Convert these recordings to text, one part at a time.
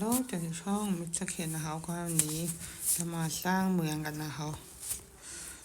โลกจากช่องมิสเคนนะคะก็วันนี้จะมาสร้างเมืองกันนะคะ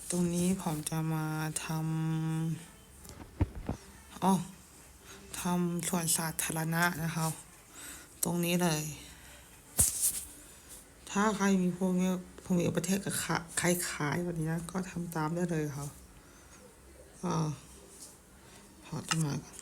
ตรงนี้ผมจะมาทำอ๋อทำส่วนสาธารณะนะคะ ตรงนี้เลย ถ้าใครมีภูมิภูมิประเทศกับคล้ายๆแบบนี้นะ ก็ทำตามได้เลยค่ะก็ถอดต้นไม้ก่อน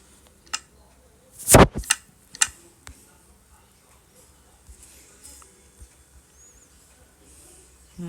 เ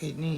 ห็ดนี่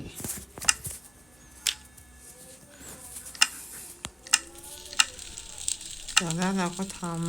จากนั้นเราก็ทำ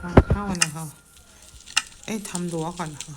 ทางเข้าวนะคะ เอ้ยทำรั้วก่อนค่ะ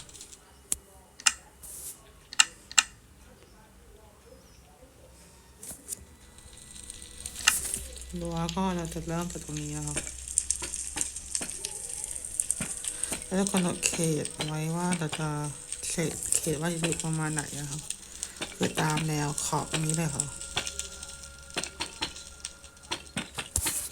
รั้วก็เราจะเริ่มจากตรงนี้นะคะ แล้วกำหนดเขตเอาไว้ว่าเราจะเขตเขตว่าจะอยู่ประมาณไหนนะครับคือตามแนวขอบตรงนี้เลยค่ะ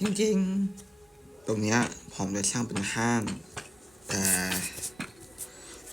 จริงๆ ตรงเนี้ยผมจะสร้างเป็นห้าง แต่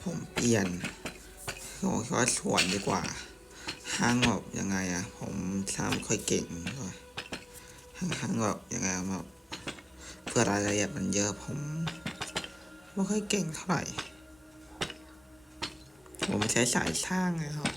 ผมเปลี่ยนผมคิดว่าสวนดีกว่า ห้างแบบยังไงอะผมสร้างไม่ค่อยเก่งเลยห้างห้างแบบยังไงแบบ คือรายละเอียดมันเยอะผมไม่ค่อยเก่งเท่าไหร่ ผมใช้สายสร้างไงครับ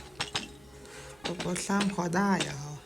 ก็สร้างพอได้อะครับ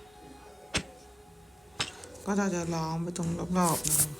ก็เราจะลองไปตรงรอบๆนะครับ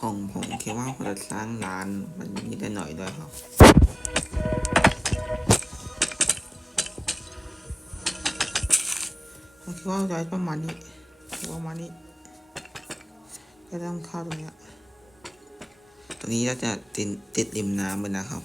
ของผมคิดว่าผมจะสร้างร้านมันนิดหน่อยด้วยครับผมคิดว่าจะประมาณนี้ประมาณนี้ จะต้องเข้าตรงนี้ตรงนี้เราจะติดติดริมน้ำไปนะครับ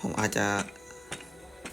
ผมอาจจะ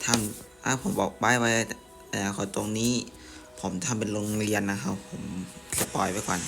ทำอาผมบอกป้ายไว้แต่ขอตรงนี้ ผมทำเป็นโรงเรียนนะครับ ผมปล่อยไปก่อน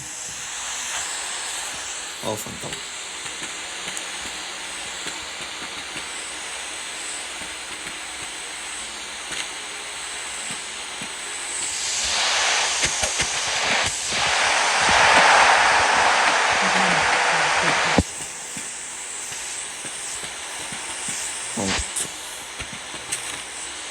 โอ้ฝนตก ผม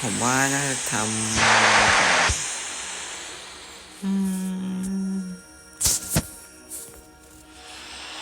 ผมว่าน่าจะทำ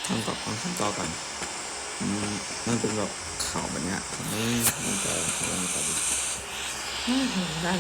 ทำกับความขั้นตอก่อนมันเป็นแบบเขาวแบบเนี้ยผมไม่มันจะลงต่อดีอืมได้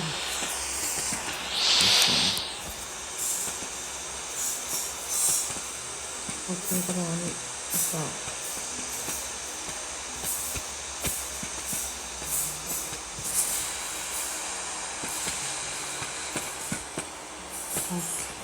เค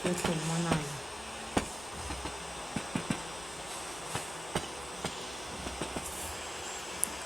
ไปถึงมาหน่อย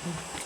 โอเค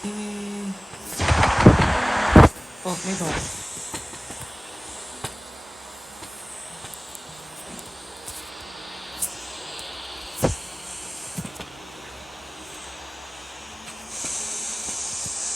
ออกไม่บอก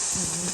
อันนี้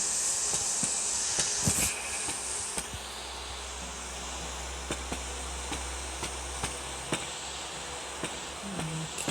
โอเค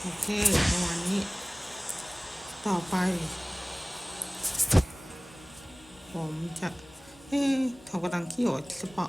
โอ เคประมาณนี้ ต่อไป ผมจะเอ๊ะผมกำลังคิดอยู่สปอ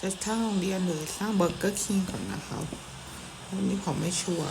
จะสร้างโรงเรียนหรือสร้างเบอร์เกอร์คิงก่อนนะครับวันนี้ผมไม่ชัวร์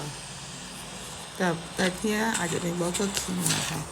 แต่แต่ที่น่อาจจะเป็นเบอร์เกอร์คิงนะครับ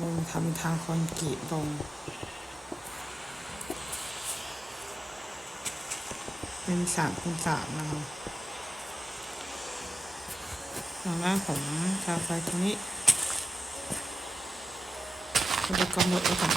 ผมทำทางคอนกรีตลงเป็นสามคูณสามนะค รับอย่างแรกผมจะไฟตรงนี้จะกำหนดไว้ก่อน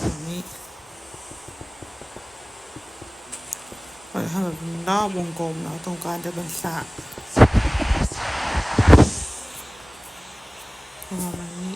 ตรงนี้เปิดให้แบบรอบวงกลมแล้วตรงกลางจะเป็นสระประมาณนี้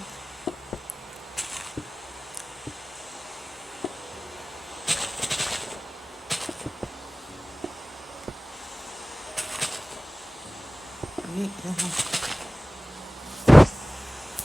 นี้นะคะ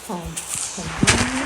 ของผมก็ไม่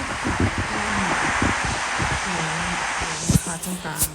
ราคาตรงกลาง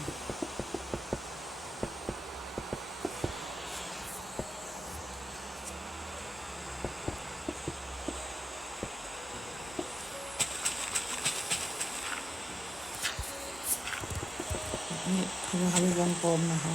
นี่คือนะคะเป็นวงกลมนะคะ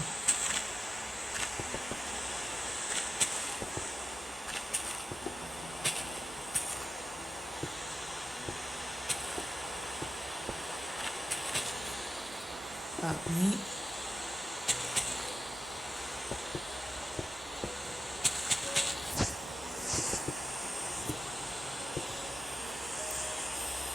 แบบนี้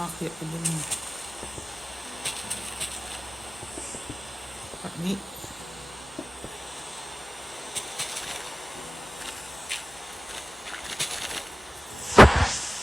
ผมว่าเขียนเป็นยังไงแบบนี้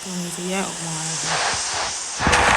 ตรงนี้จะแยกออกมานะคะ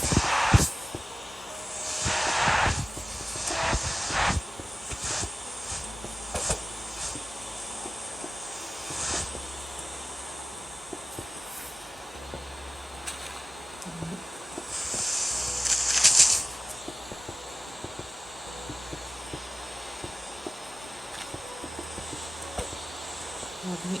แบบนี้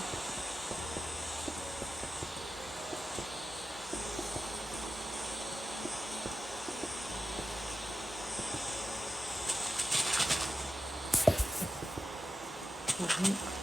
แบบนี้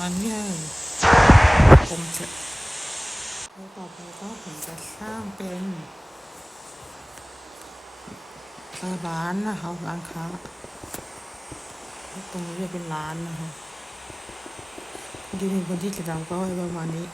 แต่ตอนนี้ผมจะแล้วต่อไปก็ผมจะสร้างเป็นร้านนะคะร้านค้าตรงนี้จะเป็นร้านนะคะที่หนึ่งคนที่จะทำก็ประมาณนี้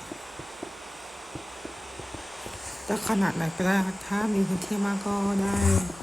จะขนาดไหนก็ได้ถ้ามีพื้นที่มากก็ได้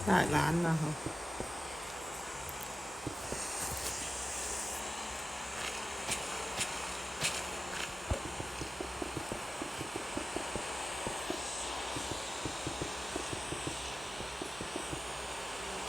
หลายร้านนะคะ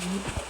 แบบนี้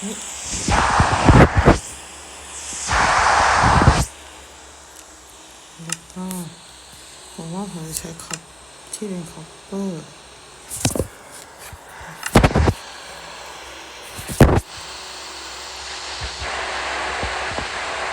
แล้วก็ผมว่าผมจะใช้คัพที่เป็นคัพเปอร์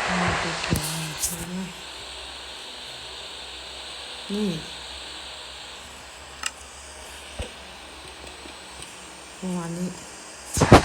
นี่ตัวเขียวใช่ไหมนี่ประมาณนี้อื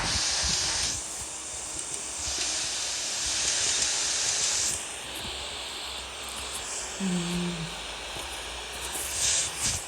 ม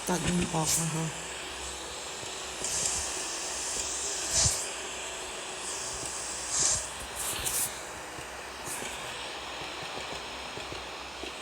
ตัดมันออกนะคะ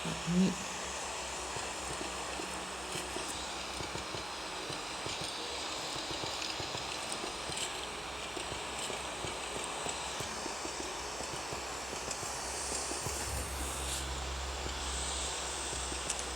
แบบนี้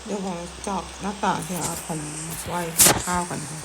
เดี๋ยวผมจาะหน้าต่างเดี๋ยวผมไว้ข้าวกันค่ะ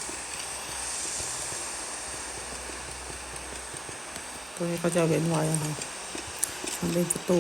ตัวนี้ก็จะเว้นไว้นะคะทำเป็นประตู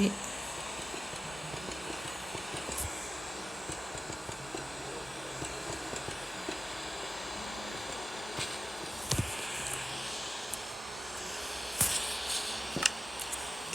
นี่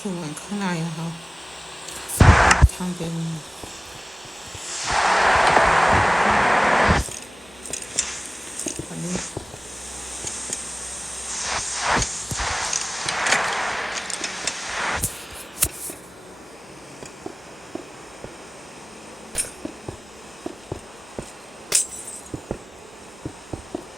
ส่วนข้างในนะคะทำเป็น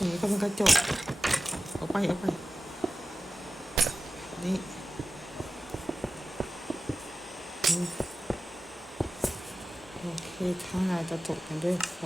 อันนี้ ก็เป็นกระจกเอาไปเอาไป นี่อืม โอเคข้างในจะตกแต่งด้วยไฟ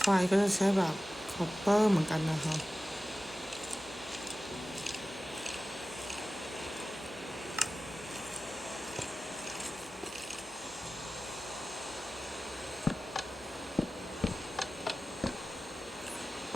ไฟก็จะใช้แบบคอปเปอร์เหมือนกันนะครับ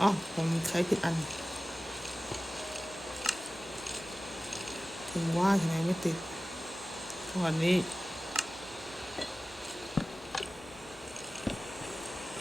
อ๋อผมใช้ผิดอันถึงว่าทำไมไม่ติด ก่อนนี้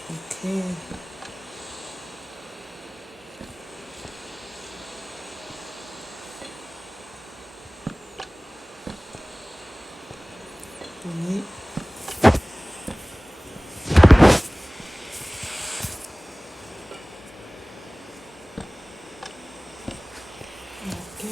โอเค ตรงนี้ โอเค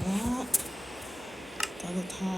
แล้วตอนสุดท้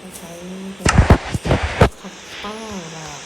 ายนะคะเราใช้เป็นคัตเตอร์แบบ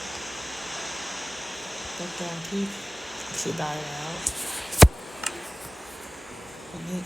ตะแกรงที่เสียดายแล้วอันนี้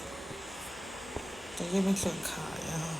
จะยังเป็นส่วนขายนะคะ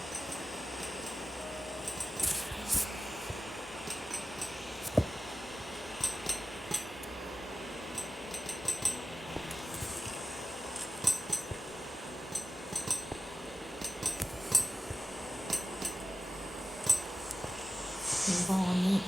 แล้วก็อั นนี้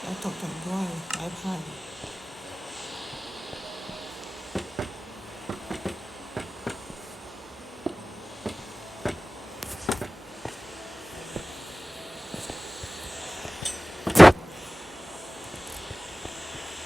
แล้วตกแต่งด้วยไม้ไผ่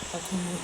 แล้วทีนี้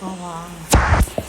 แล้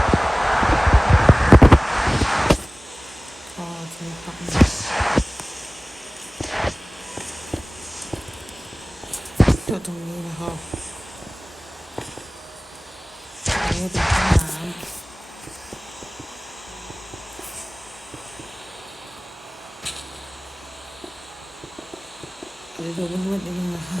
ำเดี๋ยวดูมันวดนิดนึงนะคะ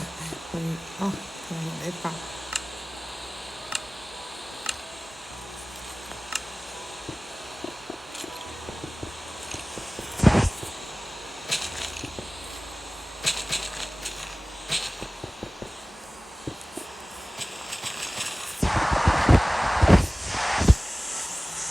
มันอ๋อทำไมได้ปรับ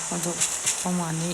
ก็จะประมาณนี้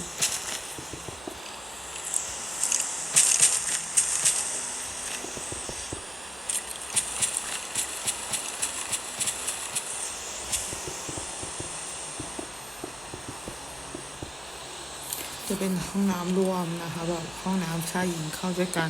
จะเป็นห้องน้ำรวมนะคะแบบห้องน้ำชายหญิงเข้าด้วยกัน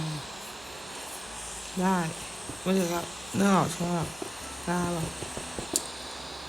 ได้ไม่ใช่ครับเนื้อออกใช่ไหมแบบหน้าแบบ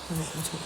มันบอกสนุก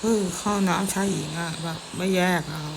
เออเข้าน้ำชายหญิงอะแบบไม่แยกอะครับ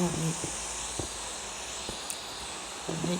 แบบนี้แบบนี้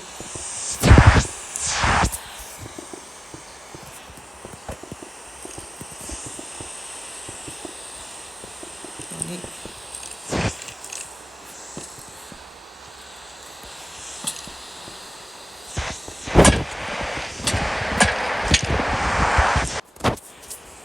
แบบนี้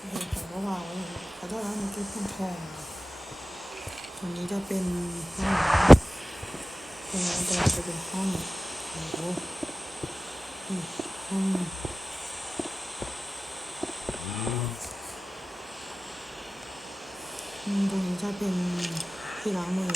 เดี๋ยวผมก็วางไว้อย่างนี้ขอโท ห้อกี้คุณทองอะตรงนี้จะเป็นห้องตรงนั้นจะเป็นห้องโอ้โหห้องอืมตรงนี้จะเป็นที่ล้างมือ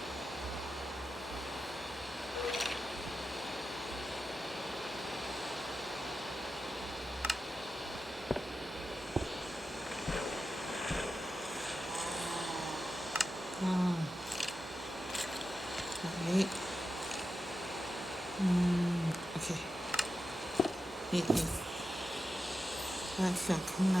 จากข้างใน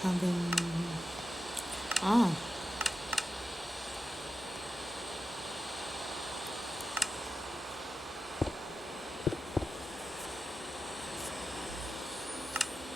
ทำเป็นอ๋อ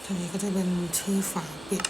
ทีนี้ก็จะเป็นที่ฝาปิด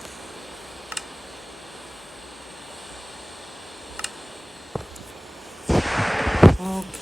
โอเค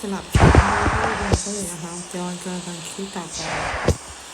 สลับคลิปนี้ก็เป็นเพื่อนะคะจอนเจอกันคลิปต่อไป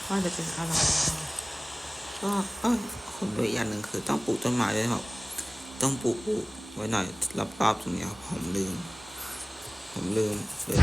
ว่าจะเป็นอะไรนะก็เออคนด้วยอย่างหนึ่งคือต้องปลูกต้นไม้ด้วยครับต้องปลูกปลูกไว้หน่อยรอบๆตรงนี้ครับผมลืม ผมลืมเลย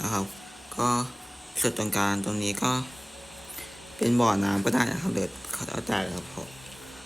นะครับ ก็ส่วนตรงกลางตรงนี้ก็เป็นบ่อน้ำก็ได้นะครับเดี๋ยวเขาจะเอาใจครับผม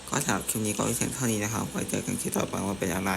ก็สำหรับคลิปนี้ก็เพียงเท่านี้นะครับไว้เจอกันคลิปต่อไปว่าเป็นอะไร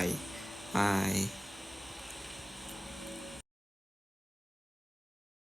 บาย